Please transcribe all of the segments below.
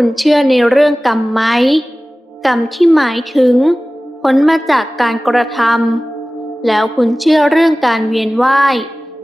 คุณเชื่อในเรื่องกรรมไหม กรรมที่หมายถึง ผลมาจากการกระทำแล้วคุณเชื่อเรื่องการเวียนว่าย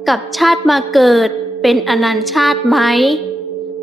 กับชาติมาเกิดเป็นอนันตชาติไหม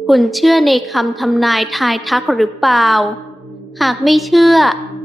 คุณเชื่อในคำทำนายทายทักหรือเปล่า หากไม่เชื่อ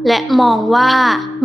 และมองว่า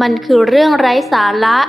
มันคือเรื่องไร้สาระ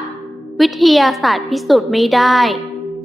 วิทยาศาสตร์พิสูจน์ไม่ได้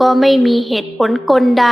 ก็ไม่มีเหตุผลกลใด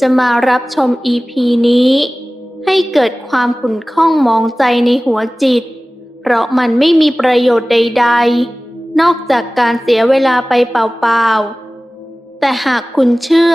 จะมารับชม EP นี้ ให้เกิดความขุ่นข้องมองใจในหัวจิต เพราะมันไม่มีประโยชน์ใด ๆ นอกจากการเสียเวลาไปเปล่าๆ แต่หากคุณเชื่อ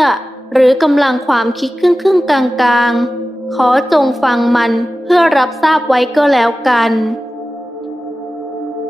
หรือกำลังความคิดครึ่งๆกลางๆ ขอจงฟังมันเพื่อรับทราบไว้ก็แล้วกัน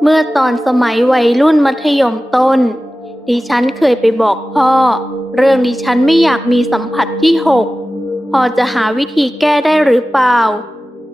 เมื่อตอนสมัยวัยรุ่นมัธยมต้น ดิฉันเคยไปบอกพ่อ เรื่องดิฉันไม่อยากมีสัมผัสที่หก พอจะหาวิธีแก้ได้หรือเปล่า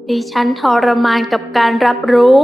ดิฉันทรมานกับการรับรู้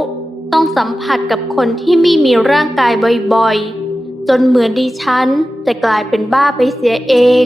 ต้องสัมผัสกับคนที่ไม่มีร่างกายบ่อยๆ จนเหมือนดิฉันจะกลายเป็นบ้าไปเสียเอง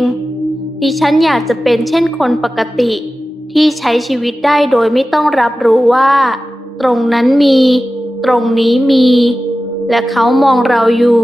ดิฉันอยากจะเป็นเช่นคนปกติ ที่ใช้ชีวิตได้โดยไม่ต้องรับรู้ว่า ตรงนั้นมี ตรงนี้มี และเขามองเราอยู่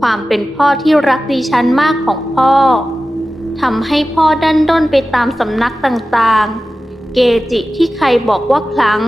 ความเป็นพ่อที่รักดิฉันมากของพ่อ ทำให้พ่อดันด้นไปตามสำนักต่างๆ เกจิที่ใครบอกว่าขลัง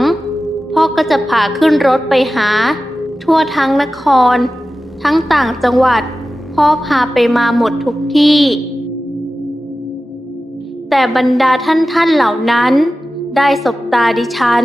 พ่อก็จะพาขึ้นรถไปหา ทั่วทั้งนคร ทั้งต่างจังหวัด พ่อพาไปมาหมดทุกที่ แต่บรรดาท่านท่านเหล่านั้น ได้สบตาดิฉัน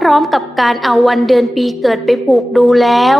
พร้อมๆกับการเอาวันเดือนปีเกิดไปผูกดูแล้ว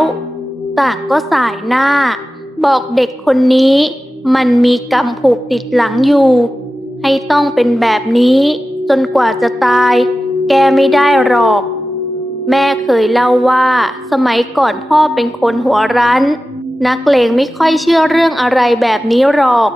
ต่างก็สายหน้า บอกเด็กคนนี้ มันมีกรรมผูกติดหลังอยู่ ให้ต้องเป็นแบบนี้จนกว่าจะตาย แกไม่ได้หรอก แม่เคยเล่าว่าสมัยก่อนพ่อเป็นคนหัวรั้น นักเลงไม่ค่อยเชื่อเรื่องอะไรแบบนี้หรอก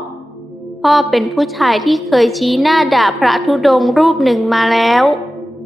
พ่อเป็นผู้ชายที่เคยชี้หน้าด่าพระธุดงค์รูปหนึ่งมาแล้ว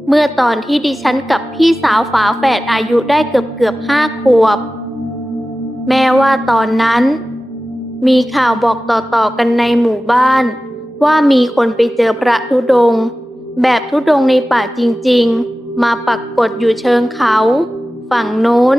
เมื่อตอนที่ดิฉันกับพี่สาวฝาแฝดอายุได้เกือบเกือบห้าขวบ แม่ว่าตอนนั้น มีข่าวบอกต่อๆกันในหมู่บ้าน ว่ามีคนไปเจอพระธุดงค์แบบธุดงค์ในป่าจริงๆ มาปักกฏอยู่เชิงเขา ฝั่งโน้น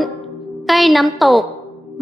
ใกล้น้ำตก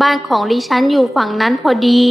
บ้านของดิฉันอยู่ฝั่งนั้นพอดี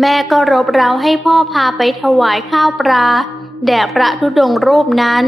แม่ก็รบเร้าให้พ่อพาไปถวายข้าวปลาแด่พระธุดงค์รูปนั้น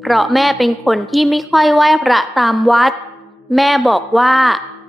เพราะแม่เป็นคนที่ไม่ค่อยไหว้พระตามวัด แม่บอกว่า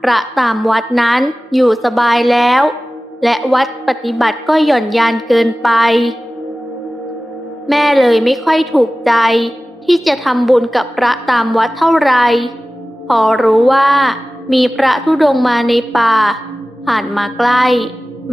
พระตามวัดนั้นอยู่สบายแล้ว และวัดปฏิบัติก็หย่อนยานเกินไป แม่เลยไม่ค่อยถูกใจ ที่จะทำบุญกับพระตามวัดเท่าไหร่พอรู้ว่ามีพระธุดงมาในป่า ผ่านมาใกล้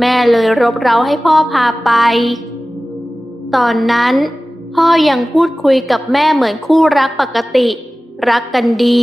แม่เลยรบเร้าให้พ่อพาไป ตอนนั้นพ่อยังพูดคุยกับแม่เหมือนคู่รักปกติ รักกันดี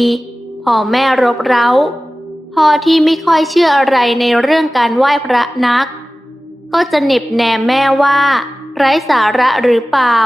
พอแม่รบเร้า พ่อที่ไม่ค่อยเชื่ออะไรในเรื่องการไหว้พระนัก ก็จะเหน็บแนมแม่ว่า ไร้สาระหรือเปล่า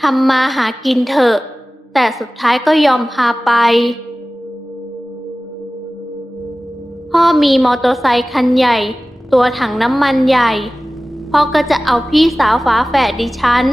ทำมาหากินเถอะ แต่สุดท้ายก็ยอมพาไป พ่อมีมอเตอร์ไซคันใหญ่ ตัวถังน้ำมันใหญ่ พ่อก็จะเอาพี่สาวฝาแฝดดิฉัน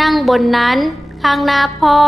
นั่งบนนั้นข้างหน้าพ่อ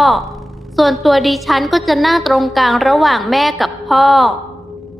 ส่วนตัวดิฉันก็จะนั่งตรงกลางระหว่างแม่กับพ่อ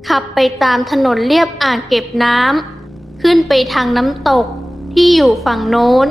ขับไปตามถนนเลียบอ่างเก็บน้ำขึ้นไปทางน้ำตกที่อยู่ฝั่งโน้น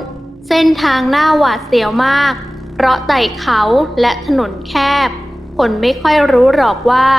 เส้นทางหน้าหวาดเสียวมาก เพราะไต่เขาและถนนแคบ คนไม่ค่อยรู้หรอกว่า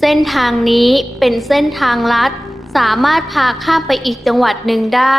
เส้นทางนี้เป็นเส้นทางลัด สามารถพาข้ามไปอีกจังหวัดหนึ่งได้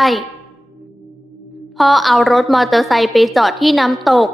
พ่อเอารถมอเตอร์ไซค์ไปจอดที่น้ำตก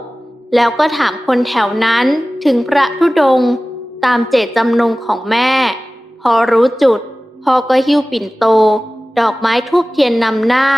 แล้วก็ถามคนแถวนั้นถึงพระธุดง ตามเจตจำนงของแม่ พอรู้จุด พ่อก็หิ้วปิ่นโต ดอกไม้ทูบเทียนนำหน้า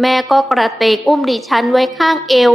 แม่ก็กระเตกอุ้มดิฉันไว้ข้างเอว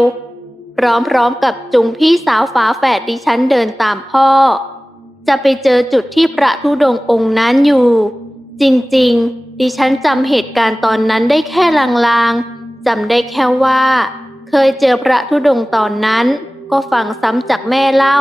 พร้อมๆกับจุงพี่สาวฝาแฝดดิฉันเดินตามพ่อ จะไปเจอจุดที่พระธุดงองค์นั้นอยู่ จริงๆ ดิฉันจำเหตุการณ์ตอนนั้นได้แค่ลางๆจำได้แค่ว่า เคยเจอพระธุดงตอนนั้น ก็ฟังซ้ำจากแม่เล่า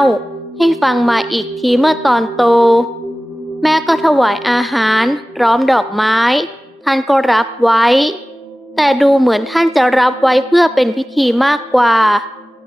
ให้ฟังมาอีกทีเมื่อตอนโต แม่ก็ถวายอาหารพร้อมดอกไม้ ท่านก็รับไว้ แต่ดูเหมือนท่านจะรับไว้เพื่อเป็นพิธีมากกว่า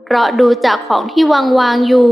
เพราะดูจากของที่วางวางอยู่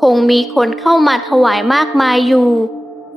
คงมีคนเข้ามาถวายมากมายอยู่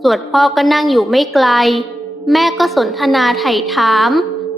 ส่วนพ่อก็นั่งอยู่ไม่ไกล แม่ก็สนทนาไถ่ถาม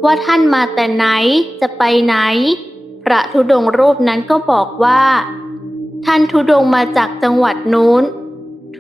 ว่าท่านมาแต่ไหนจะไปไหน พระธุดงค์รูปนั้นก็บอกว่า ท่านธุดงค์มาจากจังหวัดนู้น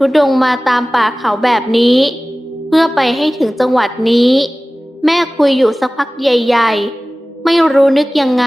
ธุดงมาตามป่าเขาแบบนี้ เพื่อไปให้ถึงจังหวัดนี้ แม่คุยอยู่สักพักใหญ่ ๆ ไม่รู้นึกยังไง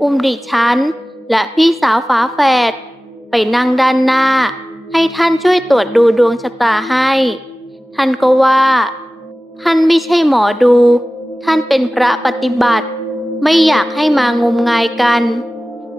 อุ้มดิฉัน และพี่สาวฝาแฝดไปนั่งด้านหน้า ให้ท่านช่วยตรวจดูดวงชะตาให้ ท่านก็ว่า ท่านไม่ใช่หมอดู ท่านเป็นพระปฏิบัติ ไม่อยากให้มางมงายกัน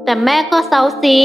แต่แม่ก็เซาซี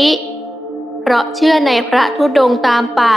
เพราะเชื่อในพระธุดงตามป่า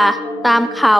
ตามเขา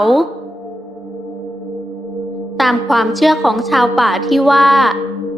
ตามความเชื่อของชาวป่าที่ว่า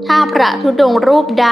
ถ้าพระธุดงค์รูปใด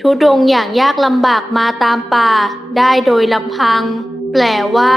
ธุดงค์อย่างยากลำบากมาตามป่าได้โดยลำพัง แปลว่า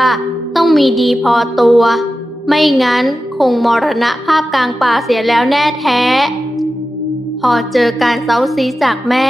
ต้องมีดีพอตัว ไม่งั้นคงมรณะภาพกลางป่าเสียแล้วแน่แท้ พอเจอการเซาซีจากแม่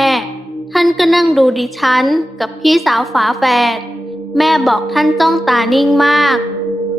ท่านก็นั่งดูดิฉันกับพี่สาวฝาแฝดแม่บอกท่านจ้องตานิ่งมาก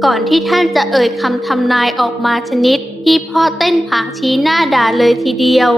ก่อนที่ท่านจะเอ่ยคำทำนายออกมาชนิดที่พ่อเต้นผางชี้หน้าด่าเลยทีเดียว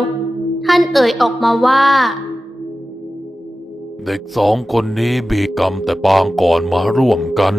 ท่านเอ่ยออกมาว่า เด็กสองคนนี้มีกรรมแต่ปางก่อนมาร่วมกัน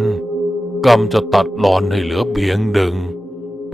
กรรมจะตัดรอนให้เหลือเพียงหนึ่ง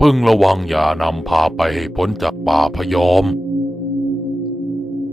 พึงระวังอย่านำพาไปให้พ้นจากป่าพยอม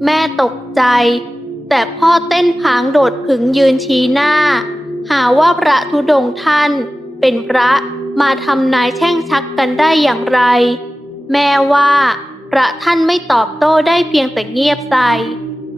แม่ตกใจ แต่พ่อเต้นผางโดดผึงยืนชี้หน้า หาว่าพระธุดงค์ท่าน เป็นพระมาทำนายแช่งชักกันได้อย่างไร แม่ว่า พระท่านไม่ตอบโต้ได้เพียงแต่เงียบใส่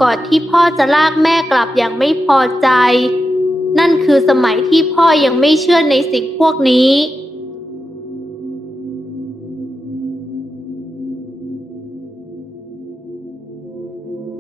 ก่อนที่พ่อจะลากแม่กลับอย่างไม่พอใจ นั่นคือสมัยที่พ่อยังไม่เชื่อในสิ่งพวกนี้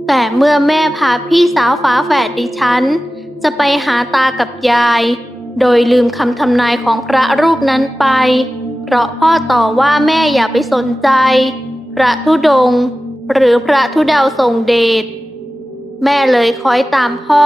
แต่เมื่อแม่พาพี่สาวฝาแฝดดิฉัน จะไปหาตากับยาย โดยลืมคำทำนายของพระรูปนั้นไป เพราะพ่อต่อว่าแม่อย่าไปสนใจ พระธุดง หรือพระธุดาวทรงเดช แม่เลยคอยตามพ่อ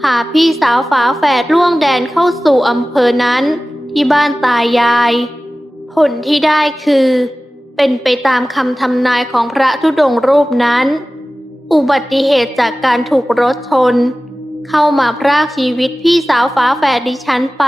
พาพี่สาวฝาแฝดล่วงแดนเข้าสู่อำเภอนั้นที่บ้านตายาย ผลที่ได้คือ เป็นไปตามคำทำนายของพระธุดงรูปนั้น อุบัติเหตุจากการถูกรถชน เข้ามาพรากชีวิตพี่สาวฟ้าแฝดดิฉันไป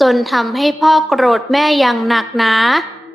จนทำให้พ่อโกรธแม่อย่างหนักหนา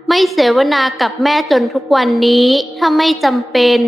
ไม่เสวนากับแม่จนทุกวันนี้ถ้าไม่จำเป็น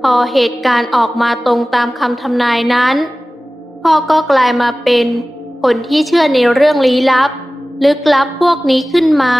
พอเหตุการณ์ออกมาตรงตามคำทำนายนั้น พ่อก็กลายมาเป็นคนที่เชื่อในเรื่องลี้ลับ ลึกลับพวกนี้ขึ้นมา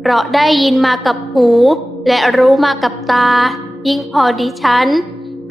เพราะได้ยินมากับหู และรู้มากับตา ยิ่งพอดิฉัน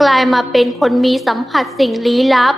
กลายมาเป็นคนมีสัมผัสสิ่งลี้ลับ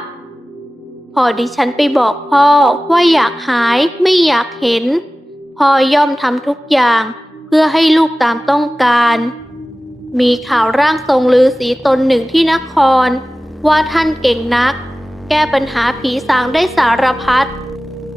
พอดิฉันไปบอกพ่อว่าอยากหายไม่อยากเห็น พ่อย่อมทำทุกอย่างเพื่อให้ลูกตามต้องการ มีข่าวร่างทรงลือสีตนหนึ่งที่นคร ว่าท่านเก่งนัก แก้ปัญหาผีสางได้สารพัด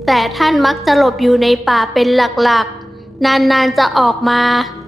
แต่ท่านมักจะหลบอยู่ในป่าเป็นหลักๆ นานๆจะออกมา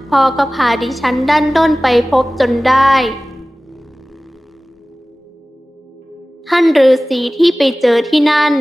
พ่อก็พาดิฉันด้านด้นไปพบจนได้ ท่านฤาษีที่ไปเจอที่นั่น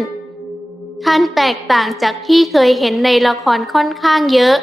ท่านแตกต่างจากที่เคยเห็นในละครค่อนข้างเยอะ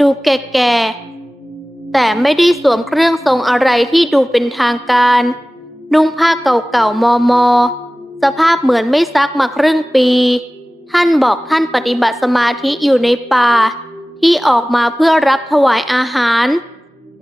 ดูแก่ๆ แต่ไม่ได้สวมเครื่องทรงอะไรที่ดูเป็นทางการ นุ่งผ้าเก่าๆ มอมอสภาพเหมือนไม่ซักมาครึ่งปี ท่านบอกท่านปฏิบัติสมาธิอยู่ในป่า ที่ออกมาเพื่อรับถวายอาหาร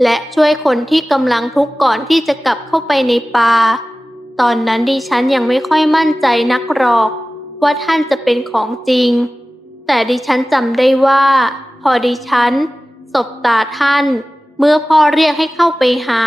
และช่วยคนที่กำลังทุกข์ก่อนที่จะกลับเข้าไปในป่า ตอนนั้นดิฉันยังไม่ค่อยมั่นใจนักหรอก ว่าท่านจะเป็นของจริง แต่ดิฉันจำได้ว่า พอดิฉันสบตาท่าน เมื่อพ่อเรียกให้เข้าไปหา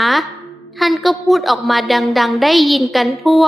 ท่านก็พูดออกมาดังๆ ได้ยินกันทั่ว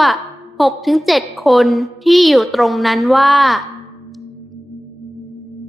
หกถึงเจ็ดคนที่อยู่ตรงนั้นว่า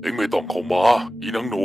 เองไม่ต้องเข้ามา อีนังหนู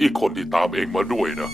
อีกคนที่ตามเองมาด้วยนะ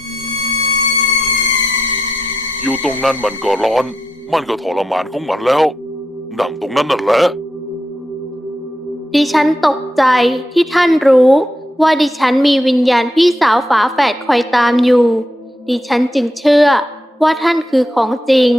อยู่ตรงนั้นมันก็ร้อน มันก็ทรมานของมันแล้วนั่งตรงนั้นนั่นแหละ ดิฉันตกใจที่ท่านรู้ ว่าดิฉันมีวิญญาณพี่สาวฝาแฝดคอยตามอยู่ ดิฉันจึงเชื่อว่าท่านคือของจริง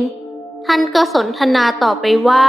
ท่านก็สนทนาต่อไปว่า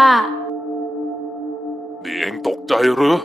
นี่เองตกใจหรือ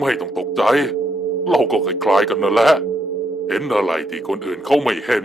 ไม่ต้องตกใจ เราก็คล้ายๆกันนั่นแหละ เห็นอะไรที่คนอื่นเขาไม่เห็น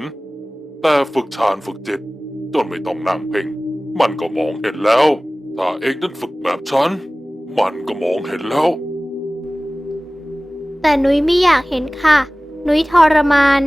แต่ฝึกฌานฝึกจิต จนไม่ต้องนั่งเพ่ง มันก็มองเห็นแล้ว ถ้าเองนั้นฝึกแบบฉัน มันก็มองเห็นแล้ว แต่นุ้ยไม่อยากเห็นค่ะ นุ้ยทรมาน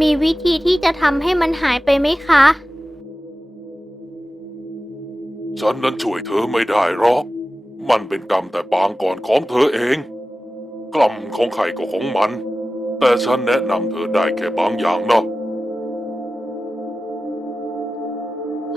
มีวิธีที่จะทำให้มันหายไปไหมคะ ฉันนั้นช่วยเธอไม่ได้หรอก มันเป็นกรรมแต่ปางก่อนของเธอเอง กรรมของใครก็ของมัน แต่ฉันแนะนำเธอได้แค่บางอย่างนะ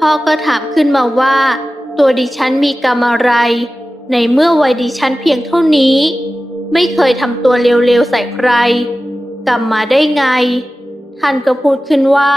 พ่อก็ถามขึ้นมาว่า ตัวดิฉันมีกรรมอะไร ในเมื่อวัยดิฉันเพียงเท่านี้ ไม่เคยทำตัวเร็วๆใส่ใคร กรรมมาได้ไง ท่านก็พูดขึ้นว่า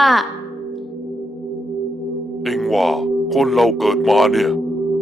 เองว่าคนเราเกิดมาเนี่ย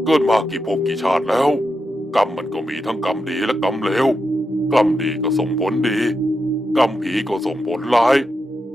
เกิดมากี่ภพกี่ชาติแล้ว กรรมมันก็มีทั้งกรรมดีและกรรมเลวกรรมดีก็ส่งผลดี กรรมผีก็ส่งผลร้าย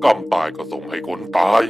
กรรมตายก็ส่งให้คนตาย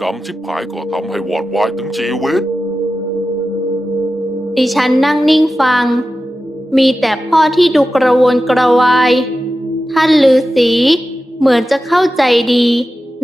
กรรมชิบหายก็ทำให้วอดวายถึงชีวิต ดิฉันนั่งนิ่งฟัง มีแต่พ่อที่ดูกระวนกระวาย ท่านลือสีเหมือนจะเข้าใจดี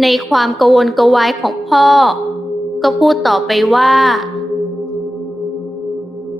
ในความกระวนกระวายของพ่อ ก็พูดต่อไปว่า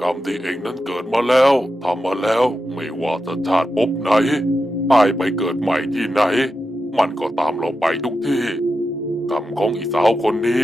กรรมที่เองนั้นเกิดมาแล้วทำมาแล้วไม่ว่าจะชาติภพไหนตายไปเกิดใหม่ที่ไหน มันก็ตามเราไปทุกที่ กรรมของอีสาวคนนี้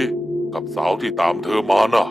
กับสาวที่ตามเธอมาน่ะ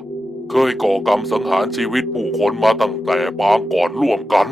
เคยก่อกรรมสังหารชีวิตผู้คนมาตั้งแต่ปางก่อนร่วมกัน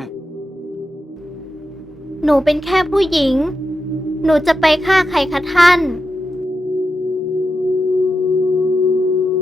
หนูเป็นแค่ผู้หญิง หนูจะไปฆ่าใครคะท่าน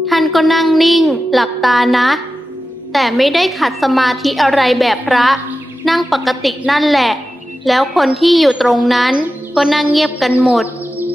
ท่านก็นั่งนิ่ง หลับตานะ แต่ไม่ได้ขัดสมาธิอะไรแบบพระ นั่งปกตินั่นแหละ แล้วคนที่อยู่ตรงนั้นก็นั่งเงียบกันหมด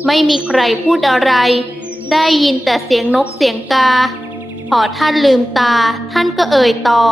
ไม่มีใครพูดอะไร ได้ยินแต่เสียงนกเสียงกา พอท่านลืมตา ท่านก็เอ่ยต่อ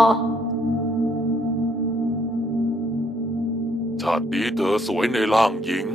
ชาตินี้เธอสวยในร่างหญิง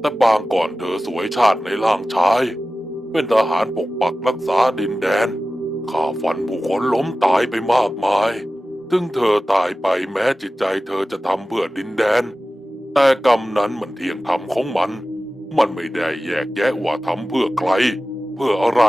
แต่ปางก่อนเธอสวยชาติในร่างชาย เป็นทหารปกปักรักษาดินแดนข่าฟันผู้คนล้มตายไปมากมายถึงเธอตายไปแม้จิตใจเธอจะทำเพื่อดินแดน แต่กรรมนั้นมันเที่ยงธรรมของมัน มันไม่ได้แยกแยะว่าทำเพื่อใคร เพื่ออะไร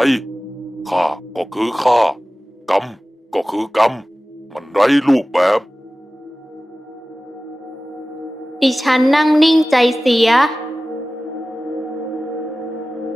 ข้าก็คือข้า กรรมก็คือกรรม มันไร้รูปแบบ ดิฉันนั่งนิ่งใจเสีย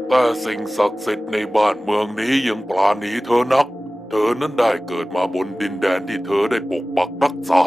แต่สิ่งศักดิ์สิทธิ์ในบ้านเมืองนี้ยังปราณีเธอนัก เธอนั้นได้เกิดมาบนดินแดนที่เธอได้ปกปักรักษา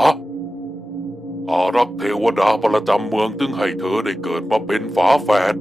อารักษ์เทวดาประจำเมืองจึงให้เธอได้เกิดมาเป็นฝาแฝด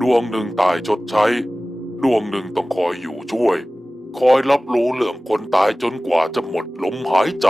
ดวงหนึ่งตายชดใช้ ดวงหนึ่งต้องคอยอยู่ช่วย คอยรับรู้เรื่องคนตายจนกว่าจะหมดลมหายใจ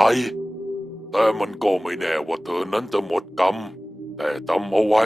แต่มันก็ไม่แน่ว่าเธอนั้นจะหมดกรรม แต่จำเอาไว้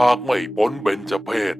หากไม่พ้นเบญจเพศ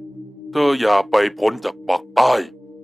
เธออย่าไปพ้นจากปากใต้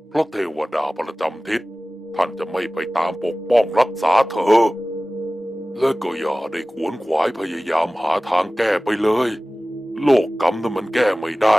เพราะเทวดาประจำทิศ ท่านจะไม่ไปตามปกป้องรักษาเธอ และก็อย่าได้ขวนขวายพยายามหาทางแก้ไปเลย โลกกรรมนั้นมันแก้ไม่ได้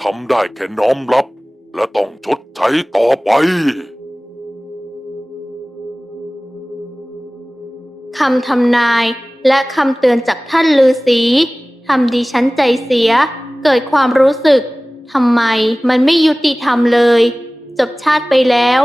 ทำได้แค่น้อมรับ และต้องชดใช้ต่อไปคำทำนายและคำเตือนจากท่านลือสีทำดิฉันใจเสีย เกิดความรู้สึกทำไมมันไม่ยุติธรรมเลย จบชาติไปแล้ว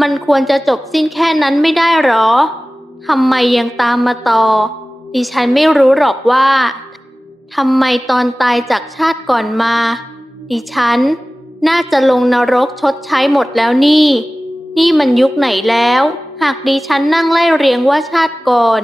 มันควรจะจบสิ้นแค่นั้นไม่ได้หรอทำไมยังตามมาต่อ ดิฉันไม่รู้หรอกว่าทำไมตอนตายจากชาติก่อนมา ดิฉัน น่าจะลงนรกชดใช้หมดแล้วนี่ นี่มันยุคไหนแล้ว หากดิฉันนั่งไล่เรียงว่าชาติก่อน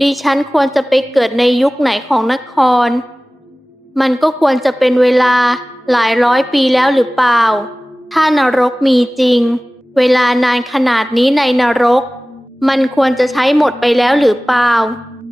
ดิฉันควรจะไปเกิดในยุคไหนของนคร มันก็ควรจะเป็นเวลาหลายร้อยปีแล้วหรือเปล่า ถ้านรกมีจริง เวลานานขนาดนี้ในนรก มันควรจะใช้หมดไปแล้วหรือเปล่า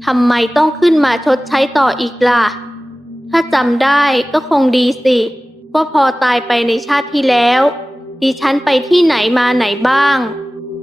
ทำไมต้องขึ้นมาชดใช้ต่ออีกล่ะ ถ้าจำได้ก็คงดีสิ ว่าพอตายไปในชาติที่แล้ว ดิฉันไปที่ไหนมาไหนบ้าง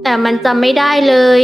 แต่มันจำไม่ได้เลย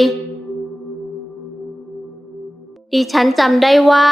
ดิฉันจำได้ว่า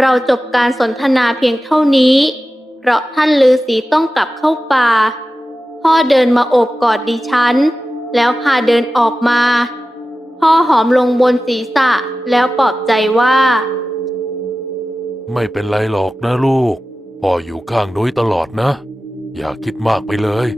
เราจบการสนทนาเพียงเท่านี้ เพราะท่านลือสีต้องกลับเข้าป่า พ่อเดินมาโอบกอดดิฉัน แล้วพาเดินออกมา พ่อหอมลงบนศีรษะแล้วปลอบใจว่า ไม่เป็นไรหรอกนะลูก พ่ออยู่ข้างนุ้ยตลอดนะ อย่าคิดมากไปเลย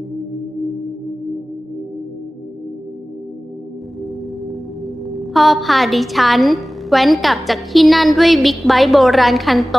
พ่อพาดิฉัน แว้นกลับจากที่นั่นด้วยบิ๊กไบค์โบราณคันโต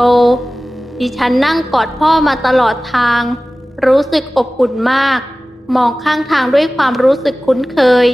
ดิฉันนั่งกอดพ่อมาตลอดทาง รู้สึกอบอุ่นมาก มองข้างทางด้วยความรู้สึกคุ้นเคย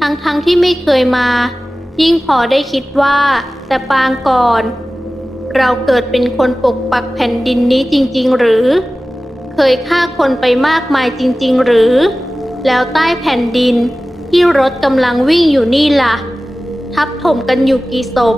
ทั้งๆทที่ไม่เคยมา ยิ่งพอได้คิดว่า แต่ปางก่อน เราเกิดเป็นคนปกปักแผ่นดินนี้จริง ๆ หรือ เคยฆ่าคนไปมากมายจริง ๆ หรือ แล้วใต้แผ่นดินที่รถกำลังวิ่งอยู่นี่ล่ะ ทับถมกันอยู่กี่ศพ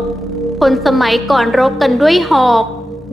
คนสมัยก่อนรบกันด้วยหอก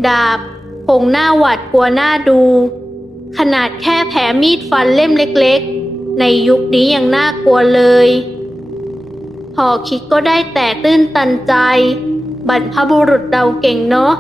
ดาบคงหน้าหวาดกลัวหน้าดู ขนาดแค่แผลมีดฟันเล่มเล็กๆ ในยุคนี้ยังน่ากลัวเลย พอคิดก็ได้แต่ตื้นตันใจ บรรพบุรุษเราเก่งเนาะ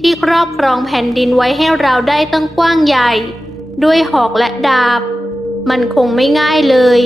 ที่ครอบครองแผ่นดินไว้ให้เราได้ตั้งกว้างใหญ่ ด้วยหอกและดาบ มันคงไม่ง่ายเลย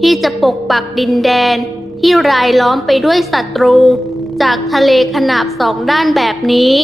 ที่จะปกปักดินแดนที่รายล้อมไปด้วยศัตรู จากทะเลขนาบสองด้านแบบนี้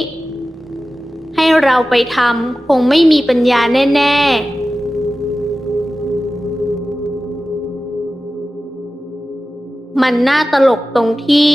ให้เราไปทำคงไม่มีปัญญาแน่ ๆมันน่าตลกตรงที่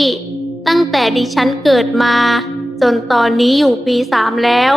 ตั้งแต่ดิฉันเกิดมา จนตอนนี้อยู่ปีสามแล้ว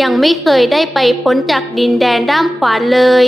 ยังไม่เคยได้ไปพ้นจากดินแดนด้ามขวานเลย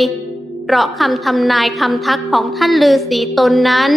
เพราะคำทำนายคำทักของท่านลือสีตนนั้น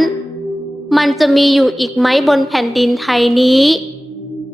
มันจะมีอยู่อีกไหมบนแผ่นดินไทยนี้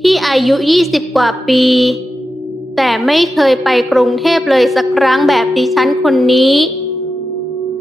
ที่อายุ 20 กว่าปี แต่ไม่เคยไปกรุงเทพเลยสักครั้งแบบดิฉันคนนี้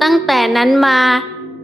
ตั้งแต่นั้นมา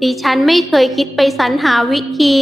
ดิฉันไม่เคยคิดไปสรรหาวิธี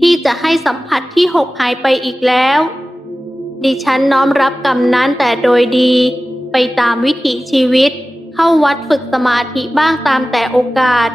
ที่จะให้สัมผัสที่หกหายไปอีกแล้ว ดิฉันน้อมรับกรรมนั้นแต่โดยดี ไปตามวิถีชีวิต เข้าวัดฝึกสมาธิบ้างตามแต่โอกาส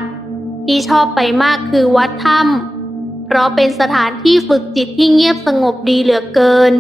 ที่ชอบไปมากคือวัดถ้ำเพราะเป็นสถานที่ฝึกจิตที่เงียบสงบดีเหลือเกิน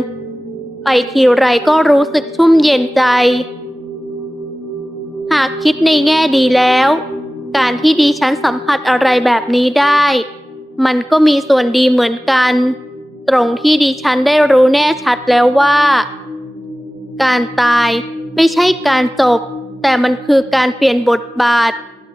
ไปทีไรก็รู้สึกชุ่มเย็นใจ หากคิดในแง่ดีแล้ว การที่ดิฉันสัมผัสอะไรแบบนี้ได้ มันก็มีส่วนดีเหมือนกัน ตรงที่ดิฉันได้รู้แน่ชัดแล้วว่า การตายไม่ใช่การจบ แต่มันคือการเปลี่ยนบทบาท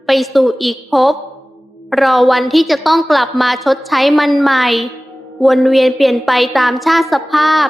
ไปสู่อีกภพรอวันที่จะต้องกลับมาชดใช้มันใหม่ วนเวียนเปลี่ยนไปตามชาติสภาพ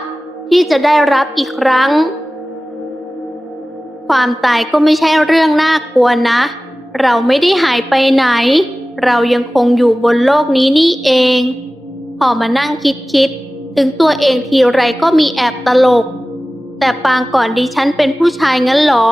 ที่จะได้รับอีกครั้ง ความตายก็ไม่ใช่เรื่องน่ากลัวนะ เราไม่ได้หายไปไหน เรายังคงอยู่บนโลกนี้นี่เอง พอมานั่งคิดคิดๆถึงตัวเองทีไรก็มีแอบตลก แต่ปางก่อนดิฉันเป็นผู้ชายงั้นเหรอ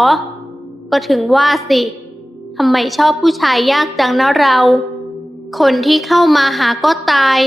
ก็ถึงว่าสิทำไมชอบผู้ชายยากจังนะเรา คนที่เข้ามาหาก็ตาย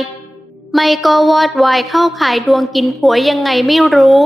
ไม่ก็วอดวายเข้าขายดวงกินผัวยังไงไม่รู้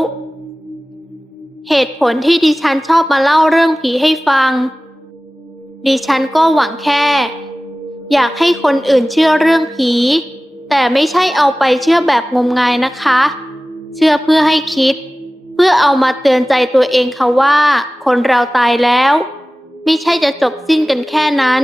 เหตุผลที่ดิฉันชอบมาเล่าเรื่องผีให้ฟังดิฉันก็หวังแค่ อยากให้คนอื่นเชื่อเรื่องผี แต่ไม่ใช่เอาไปเชื่อแบบงมงายนะคะ เชื่อเพื่อให้คิด เพื่อเอามาเตือนใจตัวเองค่ะว่า คนเราตายแล้ว ไม่ใช่จะจบสิ้นกันแค่นั้น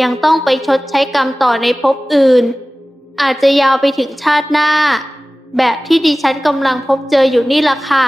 ยังต้องไปชดใช้กรรมต่อในภพอื่น อาจจะยาวไปถึงชาติหน้า แบบที่ดิฉันกำลังพบเจออยู่นี่ล่ะค่ะ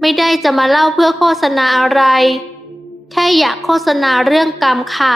ไม่ได้จะมาเล่าเพื่อโฆษณาอะไร แค่อยากโฆษณาเรื่องกรรมค่ะ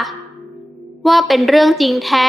ว่าเป็นเรื่องจริงแท้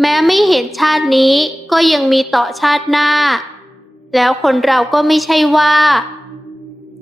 แม้ไม่เห็นชาตินี้ก็ยังมีต่อชาติหน้า แล้วคนเราก็ไม่ใช่ว่า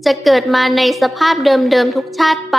จะเกิดมาในสภาพเดิมๆทุกชาติไป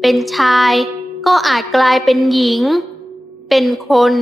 เป็นชายก็อาจกลายเป็นหญิง เป็นคน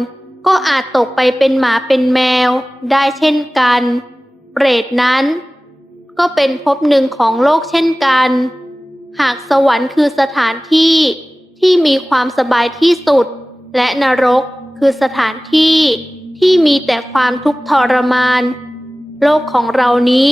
ก็อาจตกไปเป็นหมาเป็นแมวได้เช่นกัน เปรตนั้น ก็เป็นภพหนึ่งของโลกเช่นกัน หากสวรรค์คือสถานที่ ที่มีความสบายที่สุด และนรกคือสถานที่ที่มีแต่ความทุกข์ทรมาน โลกของเรานี้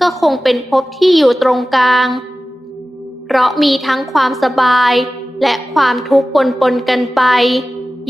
ก็คงเป็นภพที่อยู่ตรงกลาง เพราะมีทั้งความสบายและความทุกข์ปนปนกันไป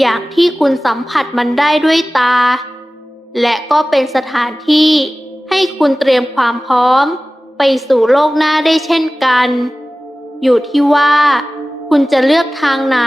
อย่างที่คุณสัมผัสมันได้ด้วยตา และก็เป็นสถานที่ให้คุณเตรียมความพร้อม ไปสู่โลกหน้าได้เช่นกัน อยู่ที่ว่า คุณจะเลือกทางไหน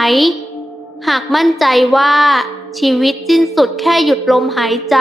หากมั่นใจว่าชีวิตสิ้นสุดแค่หยุดลมหายใจ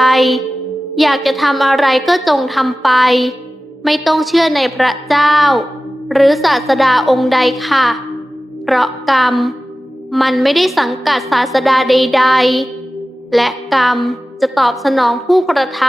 อยากจะทำอะไรก็จงทำไป ไม่ต้องเชื่อในพระเจ้า หรือศาสดาองค์ใดค่ะ เพราะกรรม มันไม่ได้สังกัดศาสดาใด ๆ และกรรมจะตอบสนองผู้กระท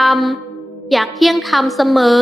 ำอย่างเที่ยงธรรมเสมอ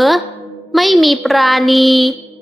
ไม่มีปราณี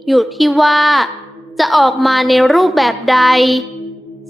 อยู่ที่ว่า จะออกมาในรูปแบบใด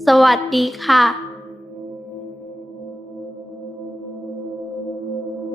สวัสดีค่ะ